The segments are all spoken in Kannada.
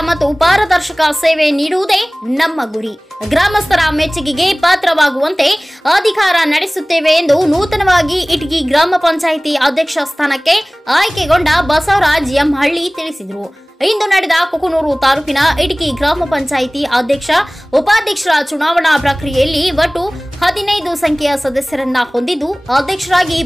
ಮತ್ತು ಪಾರದರ್ಶಕ ಸೇವೆ ನೀಡುವುದೇ ನಮ್ಮ ಗುರಿ. ಗ್ರಾಮಸ್ಥರ ಮೆಚ್ಚುಗೆಗೆ ಪಾತ್ರವಾಗುವಂತೆ ಅಧಿಕಾರ ನಡೆಸುತ್ತೇವೆ ಎಂದು ನೂತನವಾಗಿ ಇಟಗಿ ಗ್ರಾಮ ಪಂಚಾಯಿತಿ ಅಧ್ಯಕ್ಷ ಸ್ಥಾನಕ್ಕೆ ಆಯ್ಕೆಗೊಂಡ ಬಸವರಾಜ್ ಎಂ ಹಳ್ಳಿ ತಿಳಿಸಿದರು. ಇಂದು ನಡೆದ ಕುಕನೂರು ತಾಲೂಕಿನ ಇಟಕಿ ಗ್ರಾಮ ಪಂಚಾಯಿತಿ ಅಧ್ಯಕ್ಷ, ಉಪಾಧ್ಯಕ್ಷರ ಚುನಾವಣಾ ಪ್ರಕ್ರಿಯೆಯಲ್ಲಿ ಒಟ್ಟು ಹದಿನೈದು ಸಂಖ್ಯೆಯ ಸದಸ್ಯರನ್ನ ಹೊಂದಿದ್ದು, ಅಧ್ಯಕ್ಷರಾಗಿ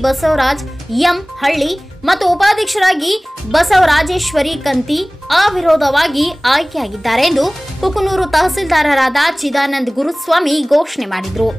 ಬಸವರಾಜ್ ಎಂ ಹಳ್ಳಿ ಮತ್ತು ಉಪಾಧ್ಯಕ್ಷರಾಗಿ ಬಸವರಾಜೇಶ್ವರಿ ಕಂತಿ ಅವಿರೋಧವಾಗಿ ಆಯ್ಕೆಯಾಗಿದ್ದಾರೆ ಎಂದು ಕುಕನೂರು ತಹಸೀಲ್ದಾರರಾದ ಚಿದಾನಂದ್ ಗುರುಸ್ವಾಮಿ ಘೋಷಣೆ ಮಾಡಿದರು.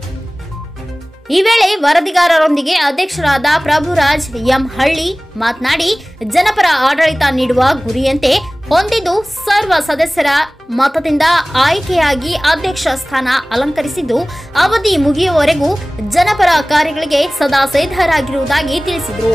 ಈ ವೇಳೆ ವರದಿಗಾರರೊಂದಿಗೆ ಅಧ್ಯಕ್ಷರಾದ ಪ್ರಭುರಾಜ್ ಎಂ ಹಳ್ಳಿ ಮಾತನಾಡಿ, ಜನಪರ ಆಡಳಿತ ನೀಡುವ ಗುರಿಯಂತೆ ಹೊಂದಿದ್ದು ಸರ್ವ ಸದಸ್ಯರ ಮತದಿಂದ ಆಯ್ಕೆಯಾಗಿ ಅಧ್ಯಕ್ಷ ಸ್ಥಾನ ಅಲಂಕರಿಸಿದ್ದು, ಅವಧಿ ಮುಗಿಯುವವರೆಗೂ ಜನಪರ ಕಾರ್ಯಗಳಿಗೆ ಸದಾ ಸಿದ್ಧರಾಗಿರುವುದಾಗಿ ತಿಳಿಸಿದರು.